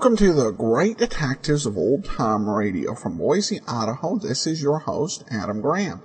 Welcome to the Great Detectives of Old Time Radio from Boise, Idaho. This is your host, Adam Graham.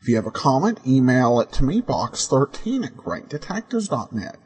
If you have a comment, email it to me, box13 at greatdetectives.net.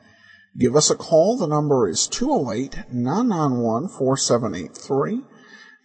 Give us a call. The number is 208-991-4783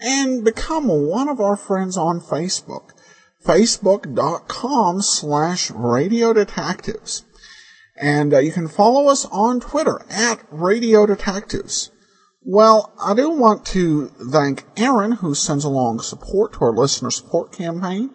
and become one of our friends on Facebook. Facebook.com slash Radio Detectives. And uh, you can follow us on Twitter at Radio Detectives. Well, I do want to thank Aaron, who sends along support to our listener support campaign,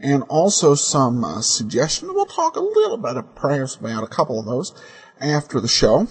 and also some uh, suggestions. We'll talk a little bit of perhaps about a couple of those after the show.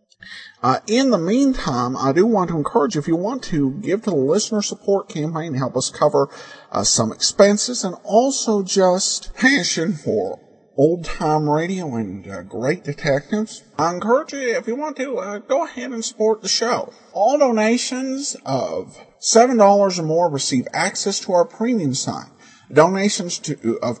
Uh, in the meantime, I do want to encourage you, if you want to give to the listener support campaign, help us cover uh, some expenses, and also just passion for old time radio and uh, great detectives. I encourage you, if you want to, uh, go ahead and support the show. All donations of $7 or more receive access to our premium site. Donations to, of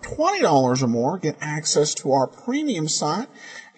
$20 or more get access to our premium site,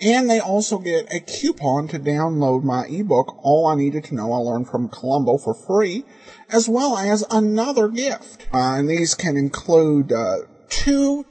and they also get a coupon to download my ebook, All I Needed to Know I Learned from Columbo for free, as well as another gift. Uh, and these can include uh, two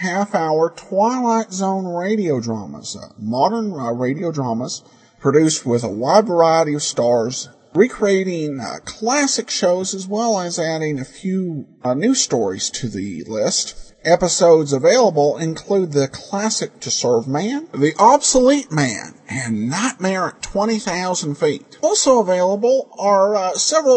half hour Twilight Zone radio dramas, uh, modern uh, radio dramas produced with a wide variety of stars, recreating uh, classic shows as well as adding a few uh, new stories to the list. Episodes available include the classic To Serve Man, The Obsolete Man, and Nightmare at 20,000 Feet. Also available are uh, several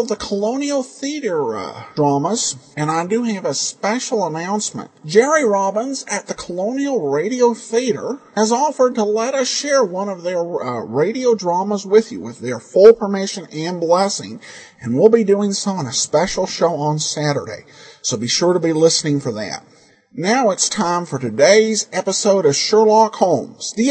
of the Colonial Theater uh, dramas, and I do have a special announcement. Jerry Robbins at the Colonial Radio Theater has offered to let us share one of their uh, radio dramas with you with their full permission and blessing, and we'll be doing so on a special show on Saturday. So be sure to be listening for that. Now it's time for today's episode of Sherlock Holmes, The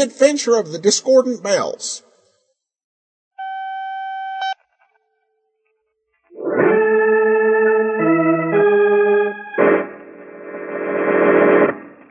Adventure of the Discordant Bells.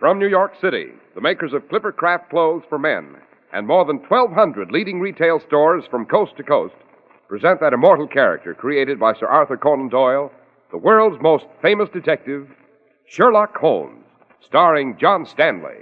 From New York City, the makers of Clipper Craft clothes for men and more than 1,200 leading retail stores from coast to coast present that immortal character created by Sir Arthur Conan Doyle, the world's most famous detective, Sherlock Holmes, starring John Stanley.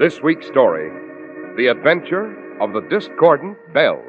This week's story The Adventure of the Discordant Bells.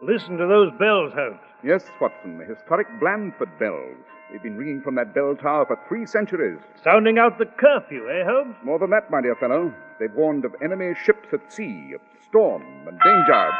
Listen to those bells, Holmes. Yes, Watson, the historic Blandford bells. They've been ringing from that bell tower for three centuries. Sounding out the curfew, eh, Holmes? More than that, my dear fellow. They've warned of enemy ships at sea, of storm and danger.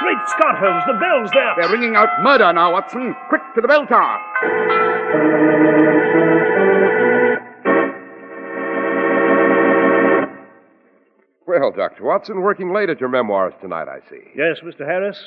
Great Scott, Holmes, the bells there. They're ringing out murder now, Watson. Quick to the bell tower. Well, Dr. Watson, working late at your memoirs tonight, I see. Yes, Mr. Harris.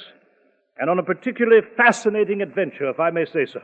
And on a particularly fascinating adventure, if I may say so.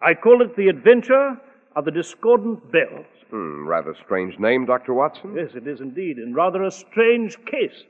I call it the adventure of the discordant bells. Hmm, rather strange name, Dr. Watson. Yes, it is indeed, and rather a strange case.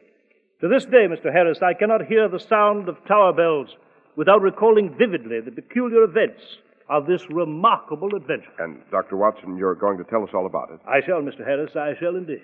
To this day, Mr. Harris, I cannot hear the sound of tower bells without recalling vividly the peculiar events of this remarkable adventure. And, Dr. Watson, you're going to tell us all about it. I shall, Mr. Harris, I shall indeed.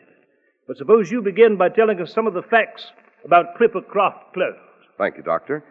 But suppose you begin by telling us some of the facts about Clipper Clippercraft Clothes. Thank you, Doctor.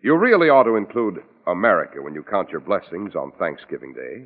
You really ought to include America when you count your blessings on Thanksgiving Day,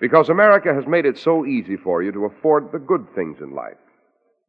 because America has made it so easy for you to afford the good things in life.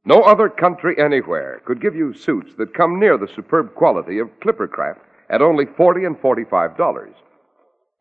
No other country anywhere could give you suits that come near the superb quality of Clippercraft at only forty and forty-five dollars.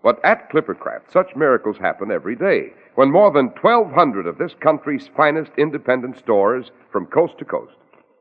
But at Clippercraft, such miracles happen every day when more than 1,200 of this country's finest independent stores from coast to coast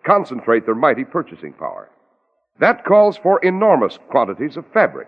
concentrate their mighty purchasing power. That calls for enormous quantities of fabric.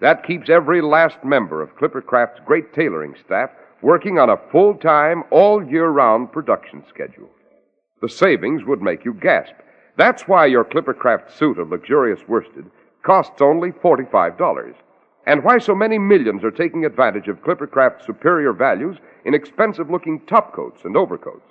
That keeps every last member of Clippercraft's great tailoring staff working on a full time, all year round production schedule. The savings would make you gasp. That's why your Clippercraft suit of luxurious worsted costs only $45. And why so many millions are taking advantage of Clippercraft's superior values in expensive looking topcoats and overcoats.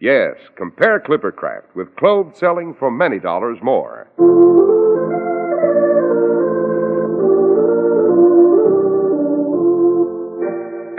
Yes, compare Clippercraft with clothes selling for many dollars more.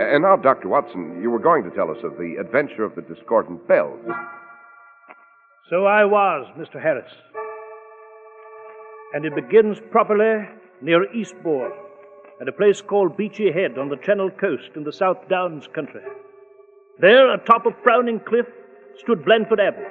And now, Dr. Watson, you were going to tell us of the adventure of the discordant bells. So I was, Mr. Harris. And it begins properly near Eastbourne, at a place called Beachy Head on the Channel coast in the South Downs country. There, atop a frowning cliff, stood Blandford Abbey,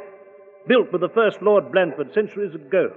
built by the first Lord Blandford centuries ago,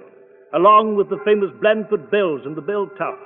along with the famous Blandford bells and the bell tower.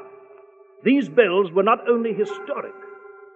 These bells were not only historic,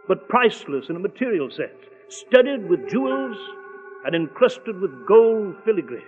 but priceless in a material sense, studded with jewels and encrusted with gold filigree.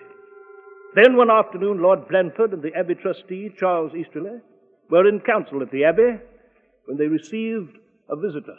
Then one afternoon, Lord Blandford and the Abbey trustee, Charles Easterly, were in council at the Abbey when they received a visitor.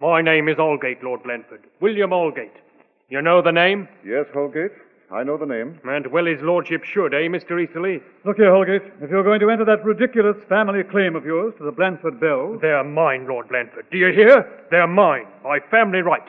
My name is Aldgate, Lord Blandford. William Aldgate. You know the name? Yes, Holgate. I know the name. And well his lordship should, eh, Mr. Easterly? Look here, Holgate. If you're going to enter that ridiculous family claim of yours to the Blandford Bells. They're mine, Lord Blandford. Do you hear? They're mine, by family right.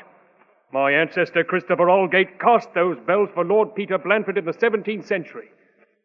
My ancestor Christopher Aldgate cast those bells for Lord Peter Blandford in the 17th century.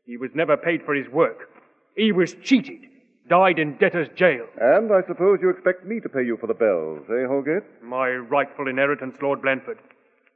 He was never paid for his work. He was cheated. Died in debtor's jail. And I suppose you expect me to pay you for the bells, eh, Holgate? My rightful inheritance, Lord Blandford.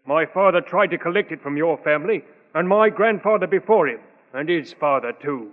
My father tried to collect it from your family, and my grandfather before him, and his father too.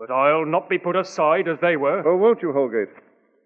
But I'll not be put aside as they were. Oh, won't you, Holgate?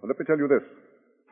Well, let me tell you this.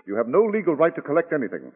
You have no legal right to collect anything,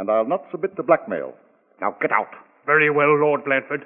and I'll not submit to blackmail. Now get out. Very well, Lord Blandford.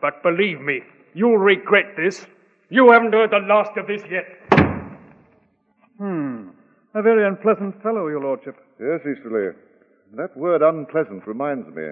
But believe me, you'll regret this. You haven't heard the last of this yet. Hmm. A very unpleasant fellow, your lordship. Yes, Easterly. That word unpleasant reminds me.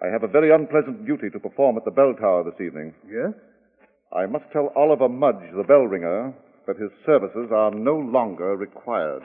I have a very unpleasant duty to perform at the bell tower this evening. Yes? I must tell Oliver Mudge, the bell ringer, that his services are no longer required.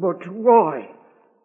But why?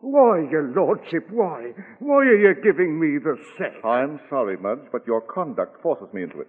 Why, your lordship, why? Why are you giving me the sack? I'm sorry, Mudge, but your conduct forces me into it.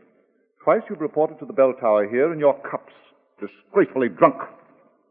Twice you've reported to the bell tower here in your cups, disgracefully drunk.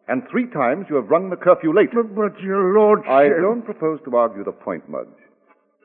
And three times you have rung the curfew late. But, but your lordship... I don't propose to argue the point, Mudge.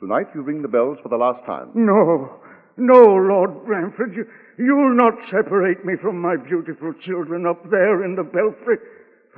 Tonight you ring the bells for the last time. No, no, Lord Blandford. You, you'll not separate me from my beautiful children up there in the belfry.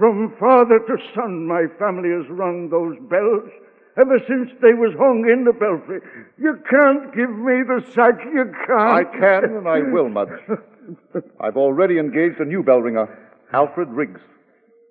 From father to son, my family has rung those bells ever since they was hung in the belfry. You can't give me the sack. You can't. I can and I will, Mother. I've already engaged a new bell ringer, Alfred Griggs.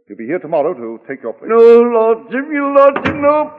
He'll be here tomorrow to take your place. No, Lordship, you Lordship, no.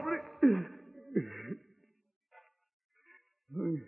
please.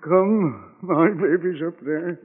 Come, my babies up there,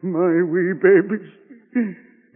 my wee babies.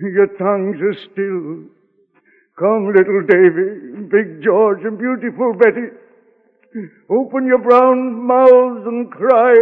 Your tongues are still. Come, little Davy, Big George, and beautiful Betty. Open your brown mouths and cry.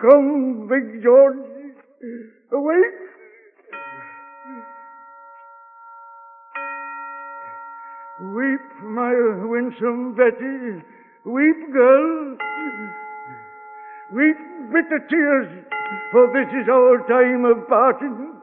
Come, Big George, awake. Weep, my winsome Betty, weep, girl. Weep bitter tears, for this is our time of parting.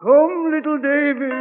Come, little Davy.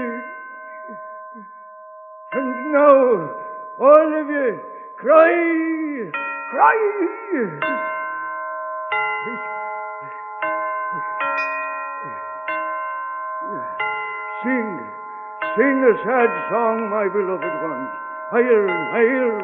And now, all of you, cry, cry. Sing, sing a sad song, my beloved ones. Higher and higher.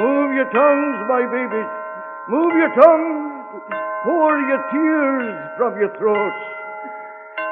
Move your tongues, my babies. Move your tongue, Pour your tears from your throats.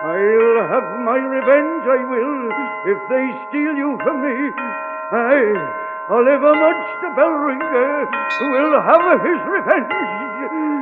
I'll have my revenge, I will, if they steal you from me. I, Oliver Mudge the bell ringer will have his revenge.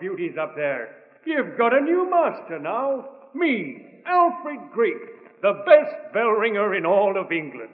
Beauties up there, you've got a new master now. Me, Alfred Griggs, the best bell ringer in all of England.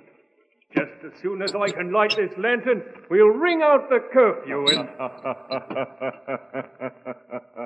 Just as soon as I can light this lantern, we'll ring out the curfew and.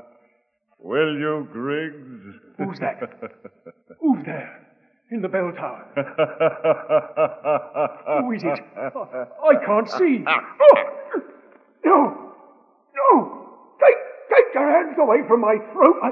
Will you, Griggs? Who's that? Who's there? In the bell tower. Who is it? I can't see. Oh! No! No! Your hands away from my throat. I,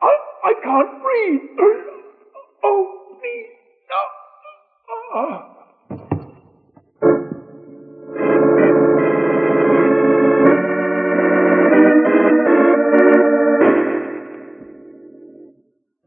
I, I can't breathe. Oh, please. No. Ah.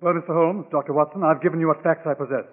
Well, Mr. Holmes, Dr. Watson, I've given you what facts I possess.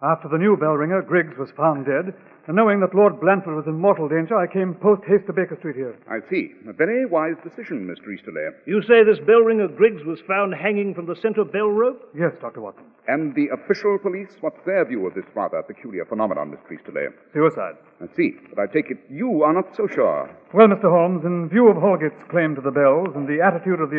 After the new bell ringer, Griggs, was found dead, and knowing that Lord Blandford was in mortal danger, I came post haste to Baker Street here. I see. A very wise decision, Mr. Easterly. You say this bell ringer Griggs was found hanging from the center bell rope? Yes, Dr. Watson. And the official police, what's their view of this rather peculiar phenomenon, Mr. Easterly? Suicide. I see. But I take it you are not so sure. Well, Mr. Holmes, in view of Holgate's claim to the bells and the attitude of the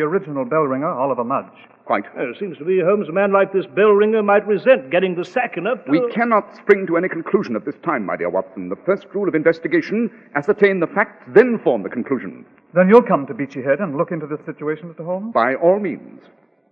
original bell ringer, Oliver Mudge, Quite. Well, it seems to me, Holmes, a man like this bell ringer might resent getting the sack enough to... We cannot spring to any conclusion at this time, my dear Watson. The first rule of investigation ascertain the facts, then form the conclusion. then you'll come to Beachy Head and look into this situation, Mr. Holmes? By all means.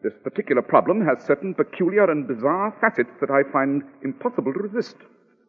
This particular problem has certain peculiar and bizarre facets that I find impossible to resist.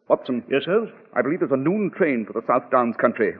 Watson, Yes, Holmes? I believe there's a noon train for the South Downs country.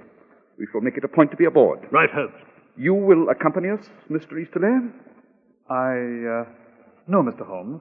We shall make it a point to be aboard. Right, Holmes. You will accompany us, Mr. Easterly? I, uh, no, Mr. Holmes.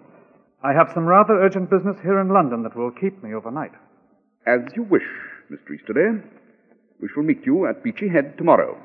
I have some rather urgent business here in London that will keep me overnight. As you wish, Mr. Easterly. We shall meet you at Beachy Head tomorrow.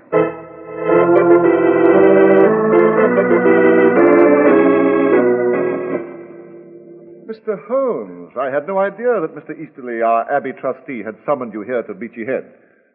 Mr. Holmes, I had no idea that Mr. Easterly, our Abbey trustee, had summoned you here to Beachy Head.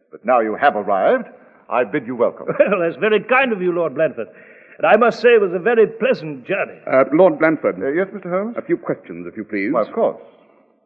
But now you have arrived, I bid you welcome. Well, that's very kind of you, Lord Blandford. And I must say it was a very pleasant journey. Uh, Lord Blandford. Uh, yes, Mr. Holmes? A few questions, if you please. Why, of course.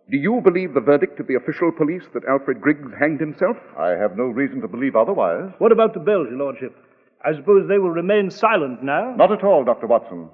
Do you believe the verdict of the official police that Alfred Griggs hanged himself? I have no reason to believe otherwise. What about the bells, Your Lordship? I suppose they will remain silent now? Not at all, Dr. Watson.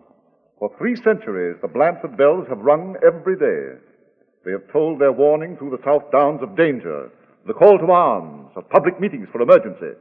For three centuries, the Blandford bells have rung every day. They have tolled their warning through the South Downs of danger, the call to arms, of public meetings for emergency.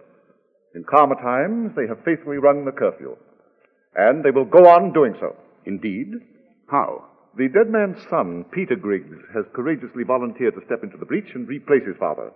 In calmer times, they have faithfully rung the curfew. And they will go on doing so. Indeed. How? The dead man's son, Peter Griggs, has courageously volunteered to step into the breach and replace his father.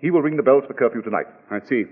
He will ring the bells for curfew tonight. I see.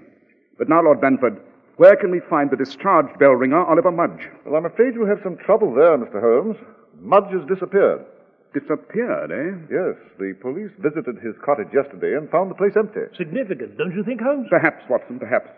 But now, Lord Blandford, where can we find the discharged bell ringer, Oliver Mudge? Well, I'm afraid you'll have some trouble there, Mr. Holmes. Mudge has disappeared. Disappeared, eh? Yes, the police visited his cottage yesterday and found the place empty. Significant, don't you think, Holmes? Perhaps, Watson, perhaps.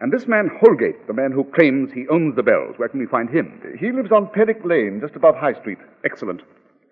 And this man Holgate, the man who claims he owns the bells, where can we find him? He lives on Perrick Lane, just above High Street. Excellent.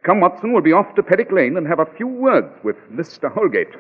Come, Watson, we'll be off to Perrick Lane and have a few words with Mr. Holgate.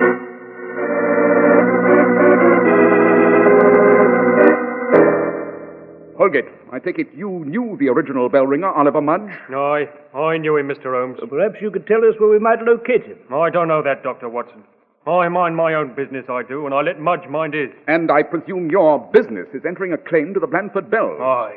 Holgate, I take it you knew the original bell ringer, Oliver Mudge? I, I knew him, Mr. Holmes. Perhaps you could tell us where we might locate him. I don't know that, Dr. Watson. I mind my own business, I do, and I let Mudge mind his. And I presume your business is entering a claim to the Blandford bells. Aye.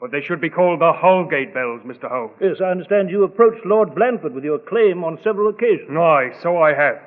But they should be called the Holgate bells, Mr. Holmes. Yes, I understand you approached Lord Blandford with your claim on several occasions. Aye, so I have.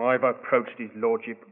I've approached his lordship.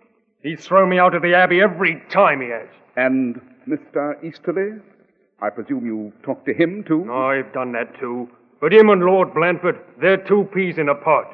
He's thrown me out of the Abbey every time he has. And Mr. Easterly? I presume you've talked to him, too? I've done that too. But him and Lord Blandford, they're two peas in a pod.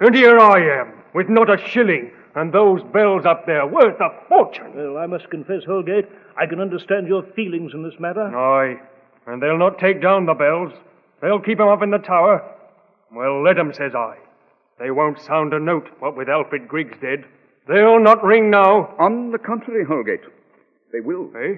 And here I am, with not a shilling, and those bells up there worth a fortune. Well, I must confess, Holgate, I can understand your feelings in this matter. Aye, and they'll not take down the bells. They'll keep 'em up in the tower. Well, let 'em, says I. They won't sound a note, what with Alfred Griggs dead. They'll not ring now. On the contrary, Holgate. They will. Eh?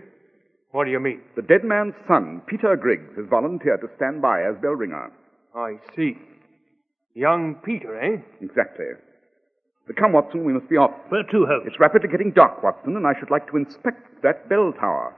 What do you mean? The dead man's son, Peter Griggs, has volunteered to stand by as bell ringer. I see. Young Peter, eh? Exactly. But come, Watson, we must be off. Where to, Holmes? It's rapidly getting dark, Watson, and I should like to inspect that bell tower.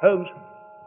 Holmes,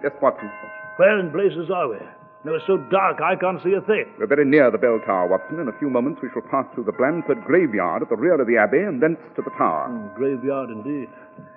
Yes, Watson. where in blazes are we? No, it's so dark I can't see a thing. We're very near the bell tower, Watson. In a few moments we shall pass through the Blandford graveyard at the rear of the abbey and thence to the tower. Hmm, graveyard indeed.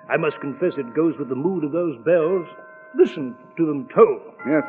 I must confess it goes with the mood of those bells. Listen to them toll. Yes.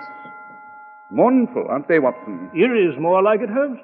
Mournful, aren't they, Watson? Eerie is more like it, Holmes.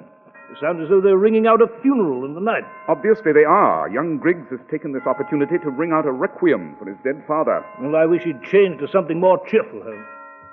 It sounds as though they're ringing out a funeral in the night. Obviously they are. Young Griggs has taken this opportunity to ring out a requiem for his dead father. Well, I wish he'd changed to something more cheerful, Holmes.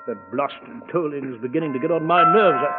That blasted tolling is beginning to get on my nerves. I...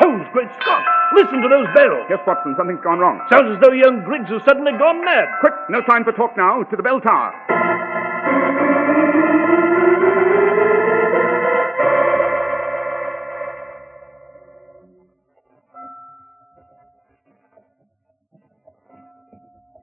Holmes, great Scott! Listen to those bells! Yes, Watson, something's gone wrong. Sounds as though young Griggs has suddenly gone mad. Quick, no time for talk now. To the bell tower.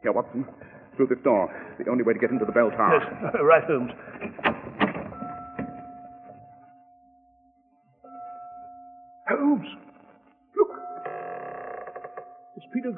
Here, Watson. Through this door. The only way to get into the bell tower. Yes, right, Holmes. Holmes,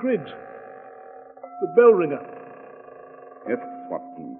Griggs, the bell ringer. Yes, Watson.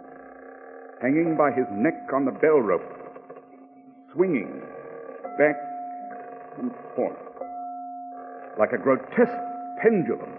Hanging by his neck on the bell rope. Swinging back and forth. Like a grotesque pendulum.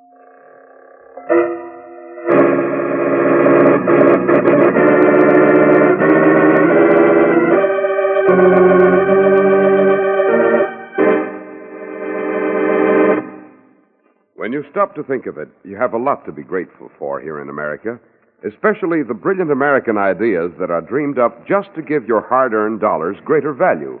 Stop to think of it, you have a lot to be grateful for here in America, especially the brilliant American ideas that are dreamed up just to give your hard earned dollars greater value.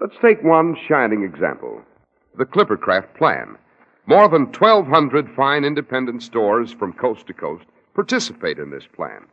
Let's take one shining example the Clippercraft Plan. More than 1,200 fine independent stores from coast to coast participate in this plan.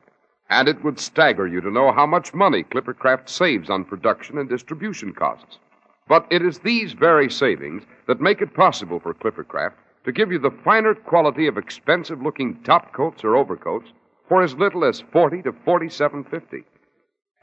And it would stagger you to know how much money Clippercraft saves on production and distribution costs. But it is these very savings that make it possible for Clippercraft to give you the finer quality of expensive looking top coats or overcoats for as little as 40 to 47.50.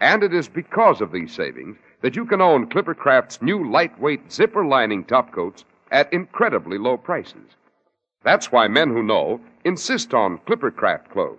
And it is because of these savings that you can own Clippercraft's new lightweight zipper lining top coats at incredibly low prices. That's why men who know insist on Clippercraft clothes.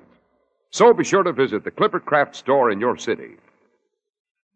So be sure to visit the Clippercraft store in your city.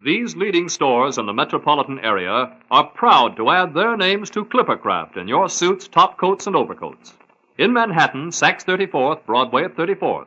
These leading stores in the metropolitan area are proud to add their names to Clippercraft in your suits, top coats, and overcoats. In Manhattan, Saks 34th, Broadway at 34th.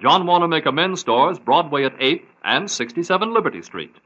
John Wanamaker Men's Stores, Broadway at 8th and 67 Liberty Street.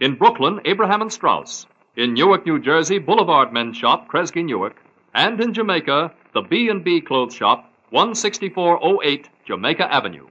In Brooklyn, Abraham and Straus. In Newark, New Jersey, Boulevard Men's Shop, Kresge Newark. And in Jamaica, the B&B Clothes Shop, 16408 Jamaica Avenue.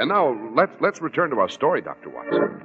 And now let's let's return to our story, Dr. Watson.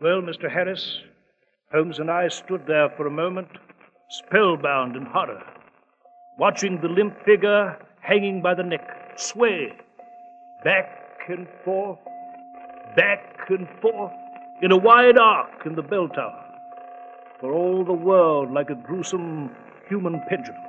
Well, Mr. Harris, Holmes and I stood there for a moment, spellbound in horror, watching the limp figure hanging by the neck sway back and forth, back and forth, in a wide arc in the bell tower, for all the world like a gruesome human pendulum.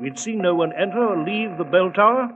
We'd seen no one enter or leave the bell tower.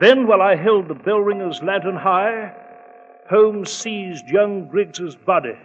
Then, while I held the bell ringer's lantern high, Holmes seized young Griggs's body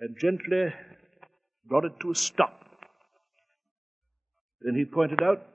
and gently brought it to a stop. Then he pointed out,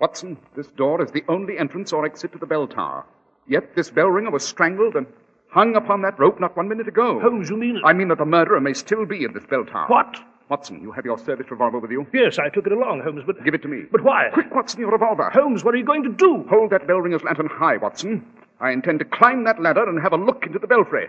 Watson, this door is the only entrance or exit to the bell tower. Yet this bell ringer was strangled and hung upon that rope not one minute ago. Holmes, you mean. I mean that the murderer may still be in this bell tower. What? Watson, you have your service revolver with you? Yes, I took it along, Holmes, but. Give it to me. But why? Quick, Watson, your revolver. Holmes, what are you going to do? Hold that bell ringer's lantern high, Watson. I intend to climb that ladder and have a look into the belfry.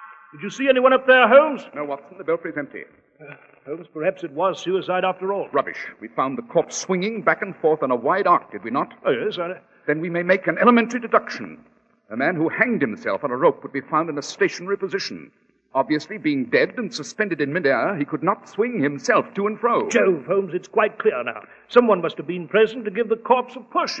Did you see anyone up there, Holmes? No, Watson, the belfry's empty. Uh, Holmes, perhaps it was suicide after all. Rubbish. We found the corpse swinging back and forth on a wide arc, did we not? Oh, yes, I. Then we may make an elementary deduction. A man who hanged himself on a rope would be found in a stationary position. Obviously, being dead and suspended in midair, he could not swing himself to and fro. Jove, Holmes, it's quite clear now. Someone must have been present to give the corpse a push.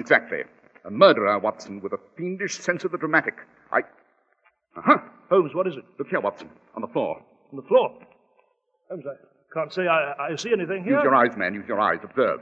Exactly. A murderer, Watson, with a fiendish sense of the dramatic. I. Uh-huh. Holmes, what is it? Look here, Watson, on the floor. On the floor. Holmes, I can't say I, I see anything here. Use your eyes, man. Use your eyes. Observe.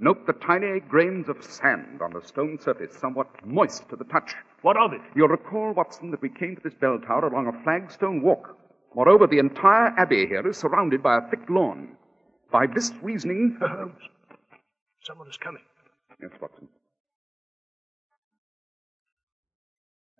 Note the tiny grains of sand on the stone surface, somewhat moist to the touch. What of it? You'll recall, Watson, that we came to this bell tower along a flagstone walk. Moreover, the entire abbey here is surrounded by a thick lawn. By this reasoning. Holmes, someone is coming. Yes, Watson.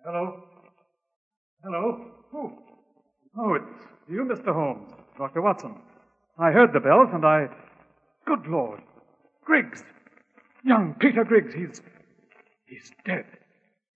Hello? Hello? Who? Oh, it's you, Mr. Holmes. Dr. Watson. I heard the bells and I. Good Lord. Griggs. Young Peter Griggs. He's. He's dead.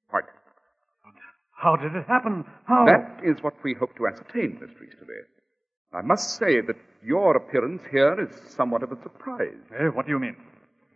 Quite. How did it happen? How? That is what we hope to ascertain, Mr. Easterly. I must say that your appearance here is somewhat of a surprise. Eh, what do you mean?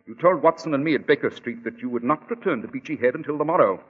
You told Watson and me at Baker Street that you would not return to Beachy Head until the morrow.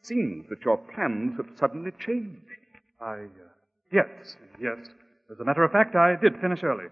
It seems that your plans have suddenly changed. I. Uh, yes, yes. As a matter of fact, I did finish early.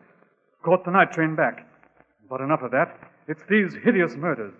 Caught the night train back. But enough of that. It's these hideous murders.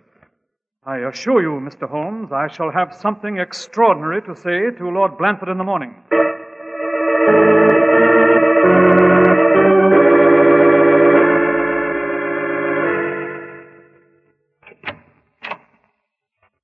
I assure you, Mr. Holmes, I shall have something extraordinary to say to Lord Blandford in the morning.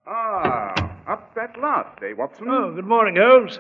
Ah, up at last, eh, Watson? Oh, good morning, Holmes.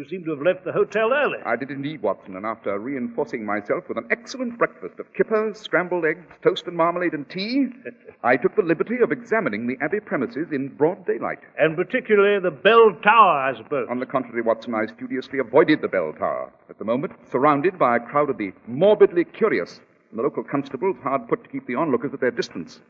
You seem to have left the hotel early. I did indeed, Watson, and after reinforcing myself with an excellent breakfast of kippers, scrambled eggs, toast and marmalade and tea, I took the liberty of examining the Abbey premises in broad daylight. And particularly the bell tower, I suppose. On the contrary, Watson, I studiously avoided the bell tower. At the moment, surrounded by a crowd of the morbidly curious, and the local constables hard put to keep the onlookers at their distance.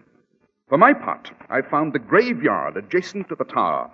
For my part, I found the graveyard adjacent to the tower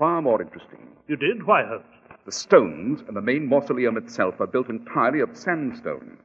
far more interesting. You did? Why, Holmes? The stones and the main mausoleum itself are built entirely of sandstone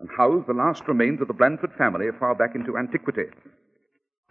and house the last remains of the Blandford family far back into antiquity.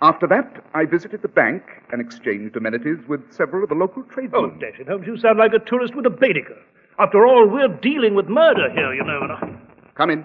After that, I visited the bank and exchanged amenities with several of the local tradesmen. Oh, dash it, Holmes, you sound like a tourist with a Baedeker. After all, we're dealing with murder here, you know. And I... Come in.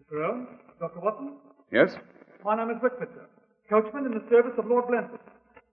Mr. Holmes? Dr. Watson? Yes? My name is Whitford, sir. Coachman in the service of Lord Blandford.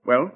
Well?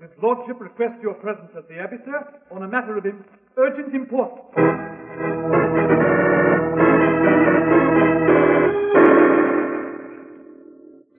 His Lordship requests your presence at the Abbey, sir, on a matter of im- urgent importance.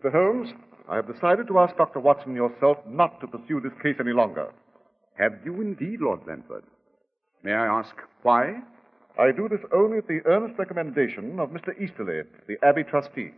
Mr. Holmes, I have decided to ask Dr. Watson yourself not to pursue this case any longer. Have you indeed, Lord Blandford? May I ask why? I do this only at the earnest recommendation of Mr. Easterly, the Abbey trustee.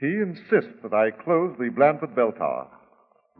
He insists that I close the Blandford bell tower,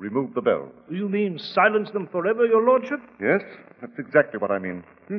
remove the bells. You mean silence them forever, your lordship? Yes, that's exactly what I mean. Hmm.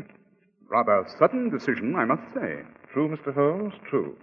Rather sudden decision, I must say. True, Mr. Holmes, true.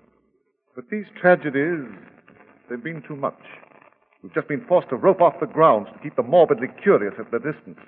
But these tragedies, they've been too much. We've just been forced to rope off the grounds to keep the morbidly curious at their distance.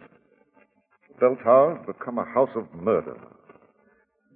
The bell tower's become a house of murder.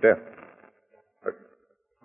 Death. Uh,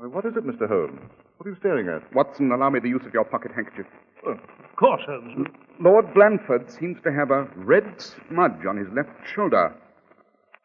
uh, what is it, Mr. Holmes? What are you staring at? Watson, allow me the use of your pocket handkerchief. Of course, Holmes. Lord Blandford seems to have a red smudge on his left shoulder.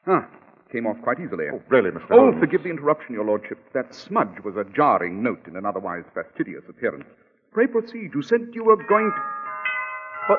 Ah, came off quite easily. Oh, really, Mr. Oh, Holmes? forgive the interruption, Your Lordship. That smudge was a jarring note in an otherwise fastidious appearance. Pray proceed. You said you were going to. But,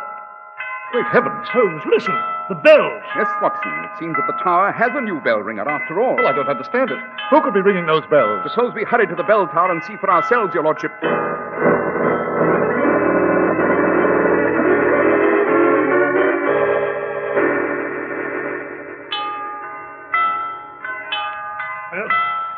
great heavens! Holmes, listen. The bells. Yes, Watson. It seems that the tower has a new bell ringer after all. Oh, I don't understand it. Who could be ringing those bells? Suppose we hurry to the bell tower and see for ourselves, Your Lordship.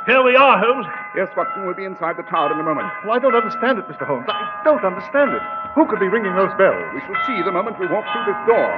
Here we are, Holmes. Yes, Watson, we'll be inside the tower in a moment. Well, I don't understand it, Mr. Holmes. I don't understand it. Who could be ringing those bells? We shall see the moment we walk through this door.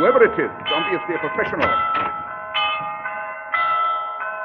Whoever it is, it's obviously a professional.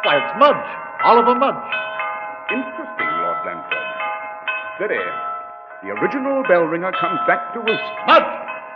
Why, it's Mudge. Oliver Mudge. Interesting, Lord Blandford. Steady. The original bell ringer comes back to roost. Mudge!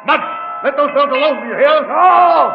Mudge! Let those bells alone, do you hear? No!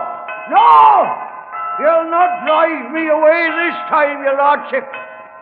No! You'll not drive me away this time, your lordship.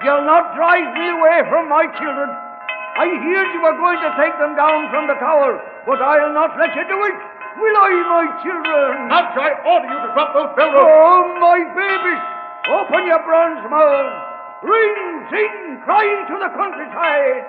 You'll not drive me away from my children. I heard you were going to take them down from the tower, but I'll not let you do it. Will I, my children? Not I order you to drop those bell ropes. Oh, my babies! Open your bronze mouths! Ring, sing, cry to the countryside!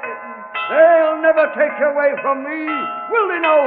They'll never take you away from me, will they now?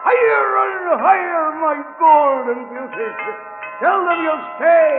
Higher and higher, my golden beauties! Tell them you'll stay!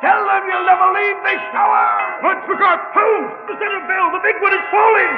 Tell them you'll never leave this tower! Mudge forgot! Holmes! The center bell! The big one is falling!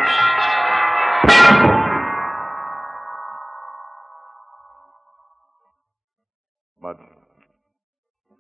Mudge.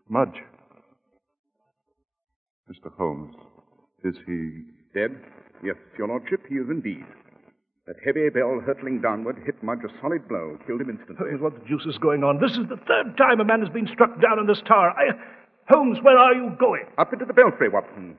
Mudge. Mr. Holmes, is he. Dead? Yes, your lordship, he is indeed. That heavy bell hurtling downward hit Mudge a solid blow, killed him instantly. Holmes, what the deuce is going on? This is the third time a man has been struck down in this tower. I... Holmes, where are you going? Up into the belfry, Watson.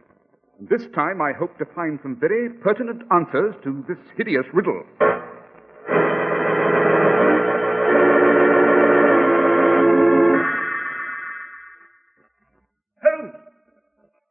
And this time I hope to find some very pertinent answers to this hideous riddle. Holmes!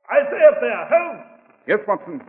I say up there, Holmes! Yes, Watson.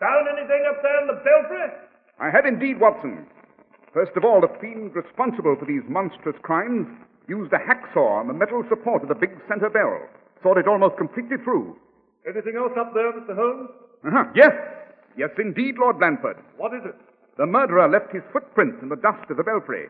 Found anything up there in the belfry? I have indeed, Watson. First of all, the fiend responsible for these monstrous crimes used a hacksaw on the metal support of the big center bell, sawed it almost completely through. Anything else up there, Mr. Holmes? Uh-huh. Yes, yes, indeed, Lord Blandford. What is it? The murderer left his footprints in the dust of the belfry.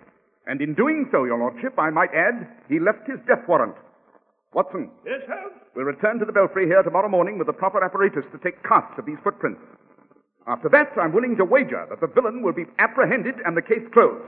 And in doing so, your lordship, I might add, he left his death warrant. Watson, Yes, Holmes? we'll return to the belfry here tomorrow morning with the proper apparatus to take casts of these footprints. After that, I'm willing to wager that the villain will be apprehended and the case closed.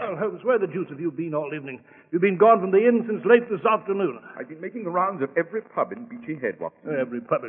Well, Holmes, where the deuce have you been all evening? You've been gone from the inn since late this afternoon. I've been making the rounds of every pub in Beachy Head, Watson. Every pub.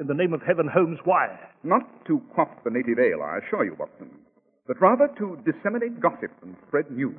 In the name of heaven, Holmes, why? Not to quaff the native ale, I assure you, Watson, but rather to disseminate gossip and spread news.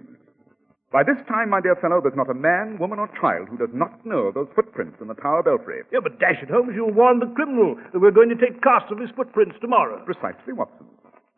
By this time, my dear fellow, there's not a man, woman, or child who does not know those footprints in the Tower belfry. Yeah, but dash it, Holmes, you warned the criminal that we're going to take casts of his footprints tomorrow. Precisely, Watson.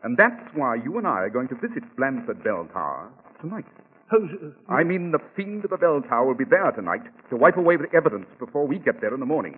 And that's why you and I are going to visit Blandford Bell Tower tonight. Holmes, uh, I mean, the fiend of the bell tower will be there tonight to wipe away the evidence before we get there in the morning.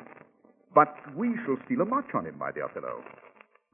But we shall steal a march on him, my dear fellow.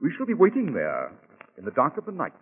We shall be waiting there in the dark of the night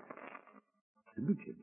to meet him.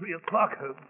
Three o'clock, Holmes.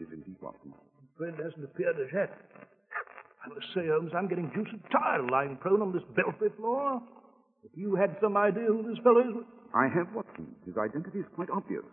It is indeed, Watson. My friend hasn't appeared as yet. I must say, Holmes, I'm getting juicy tired lying prone on this belfry floor. If you had some idea who this fellow is. I have, Watson. His identity is quite obvious.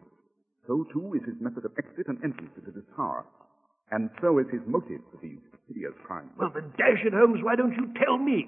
So, too, is his method of exit and entrance into this tower. And so is his motive for these hideous crimes. Well, then, dash it, Holmes, why don't you tell me?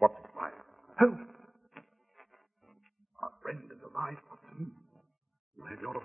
Watson, quiet. Holmes, Our friend is alive, Watson. You have your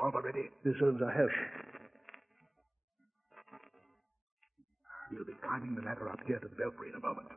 revolver ready. this Holmes, I have. We'll be climbing the ladder up here to the belfry in a moment.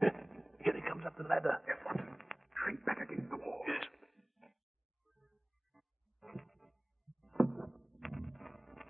Here he comes up the ladder. Yes, Watson. Shrink back against the wall. Yes.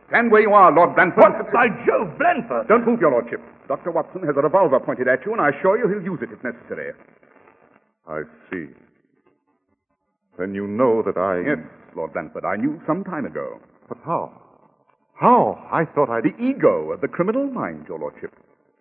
Stand where you are, Lord Blandford. What? By Jove, Blandford! Don't move, your lordship. Dr. Watson has a revolver pointed at you, and I assure you he'll use it if necessary. I see. Then you know that I. Yes, Lord Blandford, I knew some time ago. But how? How? I thought I'd. The ego of the criminal mind, your lordship.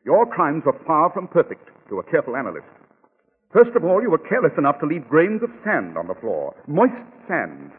Your crimes were far from perfect to a careful analyst. First of all, you were careless enough to leave grains of sand on the floor. Moist sand.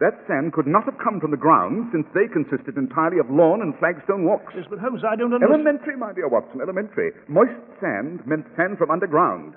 That sand could not have come from the ground, since they consisted entirely of lawn and flagstone walks. Yes, but Holmes, I don't understand. Elementary, my dear Watson, elementary. Moist sand meant sand from underground.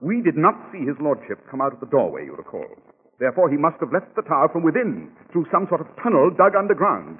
We did not see his lordship come out of the doorway, you recall. Therefore, he must have left the tower from within, through some sort of tunnel dug underground.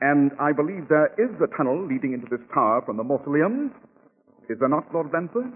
And I believe there is a tunnel leading into this tower from the mausoleum. Is there not, Lord Blandford?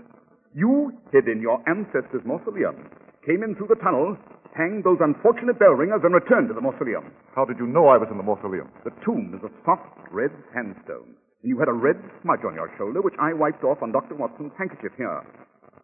You hid in your ancestors' mausoleum, came in through the tunnel, hanged those unfortunate bell ringers, and returned to the mausoleum. How did you know I was in the mausoleum? The tomb is of soft red sandstone. And you had a red smudge on your shoulder, which I wiped off on Dr. Watson's handkerchief here.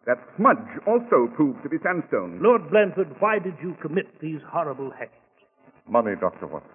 That smudge also proved to be sandstone. Lord Blandford, why did you commit these horrible acts? Money, Dr. Watson.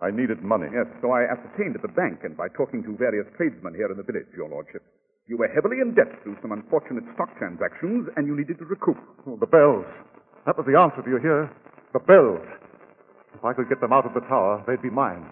I needed money. Yes, so I ascertained at the bank and by talking to various tradesmen here in the village, Your Lordship. You were heavily in debt through some unfortunate stock transactions, and you needed to recoup. Oh, the bells. That was the answer, do you hear? The bells. If I could get them out of the tower, they'd be mine.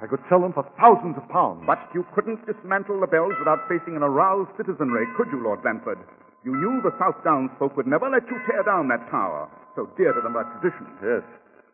I could sell them for thousands of pounds. But you couldn't dismantle the bells without facing an aroused citizenry, could you, Lord Blandford? You knew the South Downs folk would never let you tear down that tower, so dear to them by tradition. Yes.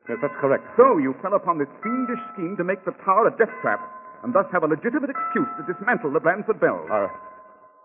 Yes, that's correct. So you fell upon this fiendish scheme to make the tower a death trap, and thus have a legitimate excuse to dismantle the Blandford bells. Uh,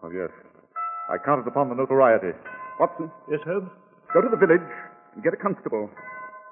oh, yes. I counted upon the notoriety. Watson, Yes, Holmes? go to the village and get a constable.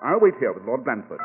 I'll wait here with Lord Blandford.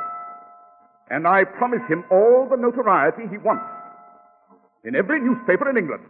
And I promise him all the notoriety he wants. In every newspaper in England.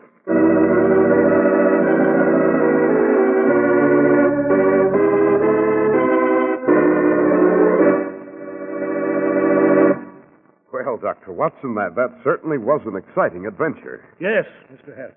Well, Dr. Watson, that, that certainly was an exciting adventure. Yes, Mr. Harris.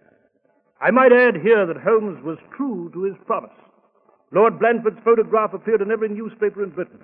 I might add here that Holmes was true to his promise. Lord Blandford's photograph appeared in every newspaper in Britain,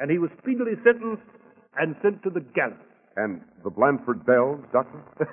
and he was speedily sentenced and sent to the gallows. And the Blandford bells, Doctor?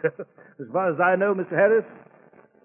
as far as I know, Mr. Harris,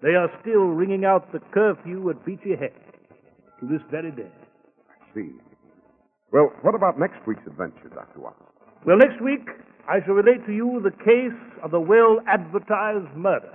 they are still ringing out the curfew at Beachy Head to this very day. I see. Well, what about next week's adventure, Dr. Watson? Well, next week, I shall relate to you the case of the well advertised murder.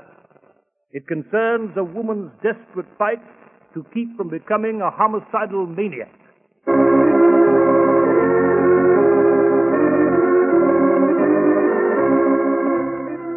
It concerns a woman's desperate fight to keep from becoming a homicidal maniac.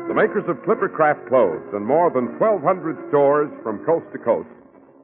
The makers of Clippercraft clothes and more than 1,200 stores from coast to coast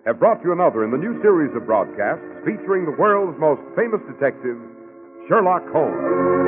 have brought you another in the new series of broadcasts featuring the world's most famous detective, Sherlock Holmes.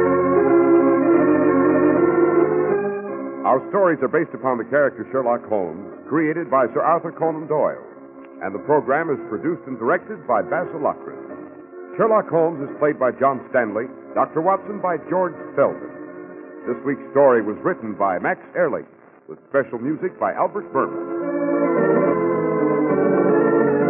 Our stories are based upon the character Sherlock Holmes, created by Sir Arthur Conan Doyle, and the program is produced and directed by Basil Lockridge. Sherlock Holmes is played by John Stanley, Dr. Watson by George Spelman. This week's story was written by Max Ehrlich, with special music by Albert Buhrman.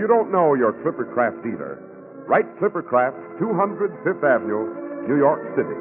You don't know your Clippercraft dealer, write Clippercraft, 200 Fifth Avenue, New York City.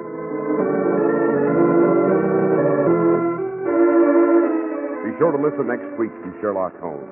Be sure to listen next week to Sherlock Holmes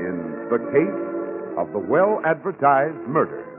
in The Case of the Well Advertised Murder.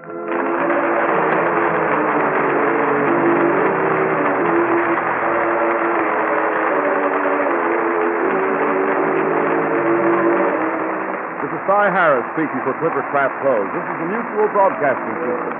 Cy Harris speaking for Clippercraft Clothes. This is the Mutual Broadcasting System.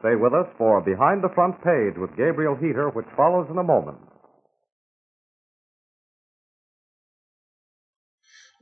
Stay with us for Behind the Front Page with Gabriel Heatter, which follows in a moment.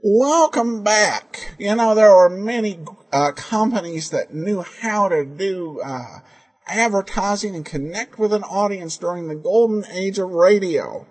Welcome back. You know, there were many uh, companies that knew how to do uh, advertising and connect with an audience during the golden age of radio.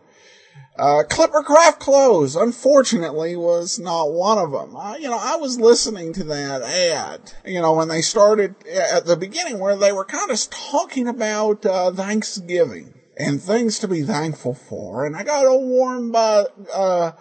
Uh, Clippercraft Clothes, unfortunately, was not one of them. Uh, you know, I was listening to that ad, you know, when they started at the beginning where they were kind of talking about uh, Thanksgiving and things to be thankful for. And I got a warm, uh, uh,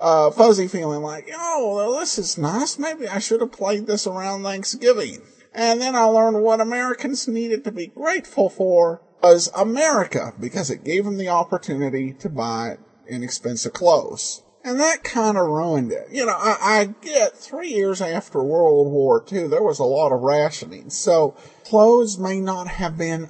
uh, fuzzy feeling like, oh, this is nice. Maybe I should have played this around Thanksgiving. And then I learned what Americans needed to be grateful for was America because it gave them the opportunity to buy inexpensive clothes. And that kind of ruined it. You know, I, I get three years after World War II, there was a lot of rationing. So clothes may not have been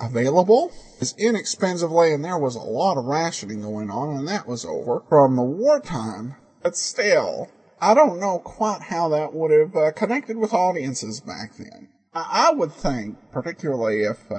available as inexpensively, and there was a lot of rationing going on, and that was over from the wartime. But still, I don't know quite how that would have uh, connected with audiences back then. I, would think, particularly if uh,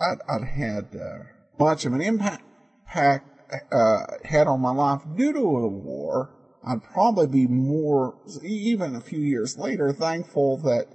I'd, I'd had uh, much of an impact uh, had on my life due to the war, I'd probably be more, even a few years later, thankful that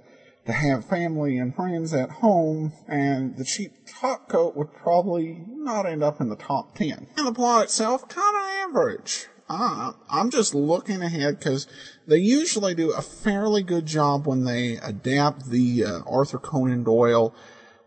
to have family and friends at home, and the cheap top coat would probably not end up in the top 10. And the plot itself, kind of average. Uh, I'm just looking ahead because they usually do a fairly good job when they adapt the uh, Arthur Conan Doyle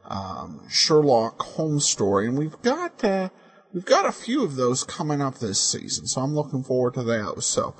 um, Sherlock Holmes story, and we've got uh, we've got a few of those coming up this season, so I'm looking forward to those. So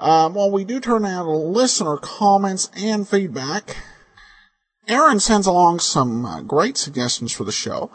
Um, well, we do turn out listener comments and feedback. Aaron sends along some uh, great suggestions for the show.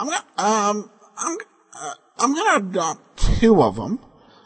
I'm gonna, um, I'm, uh, I'm gonna adopt two of them.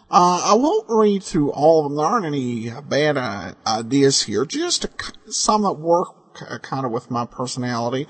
Uh, I won't read through all of them. There aren't any bad uh, ideas here. Just some that work uh, kind of with my personality.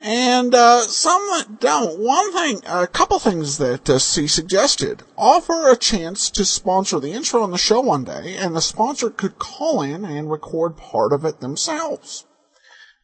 And uh, some that don't. One thing, a couple things that uh, C suggested. Offer a chance to sponsor the intro on the show one day, and the sponsor could call in and record part of it themselves.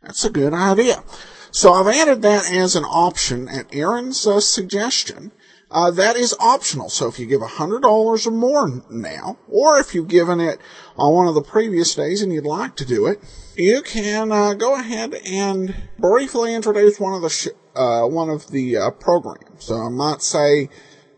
That's a good idea. So I've added that as an option at Aaron's uh, suggestion. Uh, that is optional. So if you give $100 or more now, or if you've given it on one of the previous days and you'd like to do it, you can uh, go ahead and briefly introduce one of the sh- uh, one of the uh, programs. So I might say,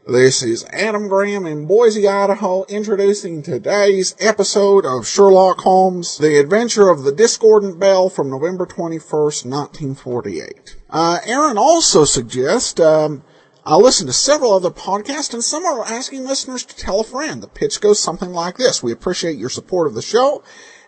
this is Adam Graham in Boise, Idaho, introducing today's episode of Sherlock Holmes: The Adventure of the Discordant Bell from November 21st, 1948. Uh, Aaron also suggests. Um, I listen to several other podcasts, and some are asking listeners to tell a friend. The pitch goes something like this: We appreciate your support of the show,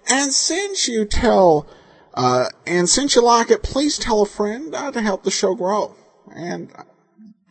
and since you tell, uh, and since you like it, please tell a friend uh, to help the show grow. And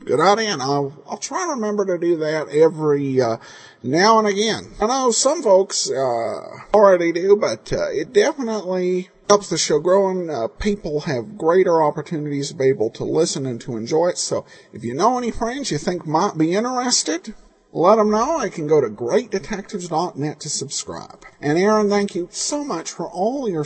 good idea, and I'll, I'll try to remember to do that every uh, now and again. I know some folks uh, already do, but uh, it definitely helps the show grow and uh, people have greater opportunities to be able to listen and to enjoy it. So if you know any friends you think might be interested, let them know. I can go to greatdetectives.net to subscribe. And Aaron, thank you so much for all your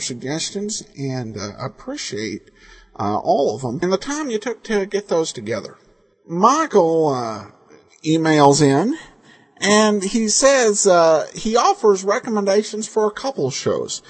suggestions and uh, appreciate uh, all of them and the time you took to get those together. Michael uh, emails in and he says uh, he offers recommendations for a couple shows.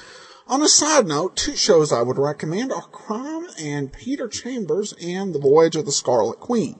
On a side note, two shows I would recommend are Crime and Peter Chambers and The Voyage of the Scarlet Queen.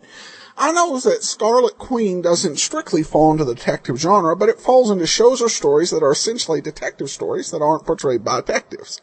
I know that Scarlet Queen doesn't strictly fall into the detective genre, but it falls into shows or stories that are essentially detective stories that aren't portrayed by detectives.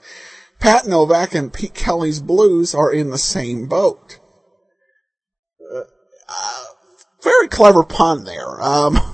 Pat Novak and Pete Kelly's Blues are in the same boat. Uh, uh, very clever pun there. Um,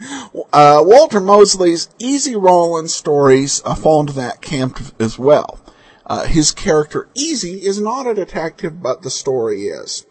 uh, Walter Mosley's Easy Rawlins stories uh, fall into that camp as well. Uh, his character Easy is not a detective, but the story is.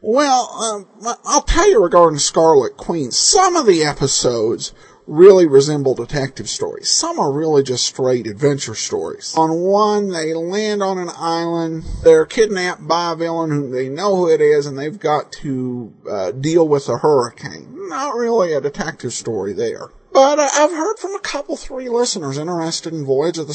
Well, um, I'll tell you regarding Scarlet Queen, some of the episodes really resemble detective stories. Some are really just straight adventure stories. On one, they land on an island, they're kidnapped by a villain who they know who it is, and they've got to uh, deal with a hurricane. Not really a detective story there. But uh, I've heard from a couple, three listeners interested in Voyage of the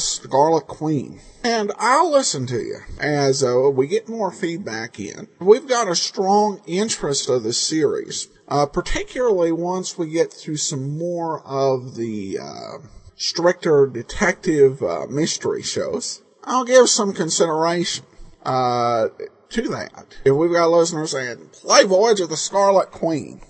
Scarlet Queen. And I'll listen to you as uh, we get more feedback in. We've got a strong interest of this series, uh, particularly once we get through some more of the uh, stricter detective uh, mystery shows. I'll give some consideration uh, to that. If we've got listeners saying, play Voyage of the Scarlet Queen,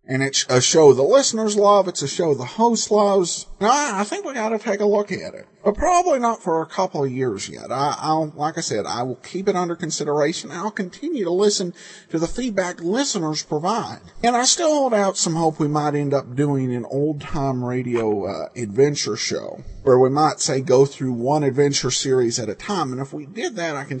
and it's a show the listeners love. It's a show the host loves. Now, I think we got to take a look at it, but probably not for a couple of years yet. I, will like I said, I will keep it under consideration. I'll continue to listen to the feedback listeners provide, and I still hold out some hope we might end up doing an old time radio uh, adventure show where we might say go through one adventure series at a time. And if we did that, I can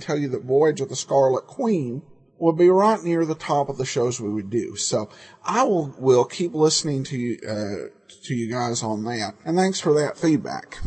tell you that Voyage of the Scarlet Queen would be right near the top of the shows we would do. So I will will keep listening to you uh, to you guys on that. And thanks for that feedback.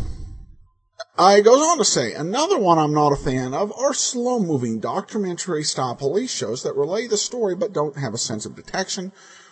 Uh, it goes on to say, another one I'm not a fan of are slow moving documentary style police shows that relay the story but don't have a sense of detection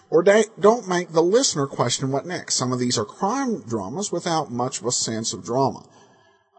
or don't make the listener question what next. Some of these are crime dramas without much of a sense of drama.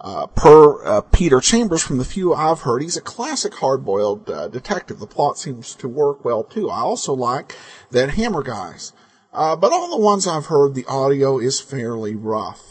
Uh, per uh, Peter Chambers, from the few I've heard, he's a classic hard-boiled uh, detective. The plot seems to work well too. I also like that Hammer guys, uh, but all the ones I've heard, the audio is fairly rough.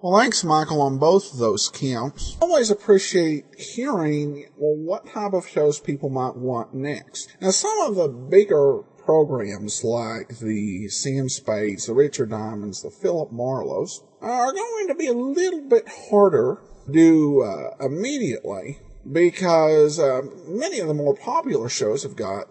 Well, thanks, Michael, on both of those counts. Always appreciate hearing well what type of shows people might want next. Now, some of the bigger programs like the Sam Spades, the Richard Diamonds, the Philip Marlowes are going to be a little bit harder to do uh, immediately because uh, many of the more popular shows have got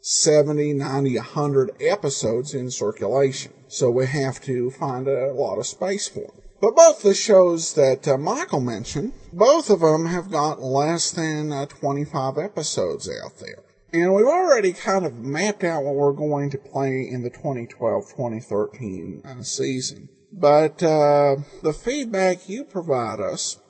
70, 90, 100 episodes in circulation. So we have to find a lot of space for them. But both the shows that uh, Michael mentioned, both of them have got less than uh, 25 episodes out there. And we've already kind of mapped out what we're going to play in the 2012-2013 uh, season. But uh, the feedback you provide us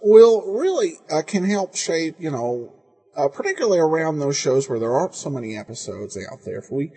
will really uh, can help shape, you know, uh, particularly around those shows where there aren't so many episodes out there. If we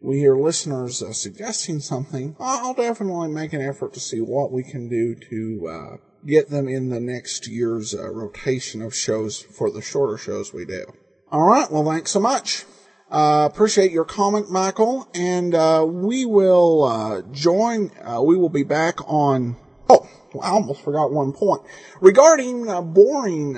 we hear listeners uh, suggesting something, I'll definitely make an effort to see what we can do to uh, get them in the next year's uh, rotation of shows for the shorter shows we do. All right. Well, thanks so much. Uh, appreciate your comment, Michael, and uh, we will uh, join. we will be back on. Oh, I almost forgot one point regarding boring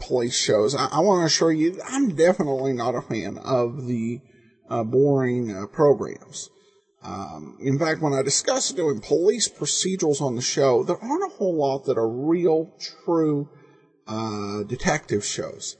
police shows. I, I want to assure you, I'm definitely not a fan of the uh, boring uh, programs. Um, in fact, when I discuss doing police procedurals on the show, there aren't a whole lot that are real, true uh, detective shows.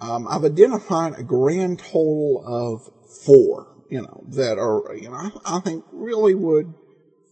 Um, I've identified a grand total of four, you know, that are, you know, I, I think really would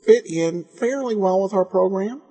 fit in fairly well with our program.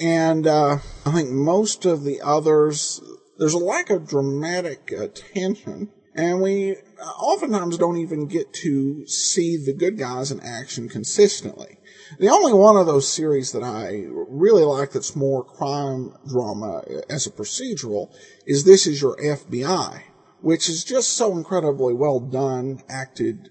And uh, I think most of the others, there's a lack of dramatic attention and we oftentimes don't even get to see the good guys in action consistently. The only one of those series that I really like that's more crime drama as a procedural is This Is Your FBI, which is just so incredibly well done, acted,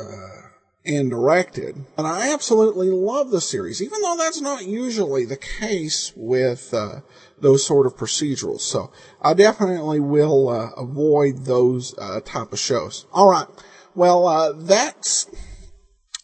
uh, and directed. And I absolutely love the series, even though that's not usually the case with uh, those sort of procedurals. So I definitely will uh, avoid those uh, type of shows. All right. Well, uh, that's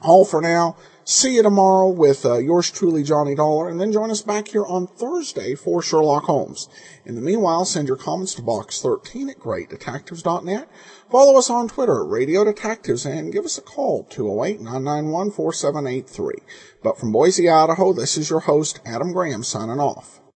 all for now. See you tomorrow with uh, yours truly, Johnny Dollar, and then join us back here on Thursday for Sherlock Holmes. In the meanwhile, send your comments to box13 at greatdetectives.net. Follow us on Twitter, at Radio Detectives, and give us a call, 208-991-4783. But from Boise, Idaho, this is your host, Adam Graham, signing off.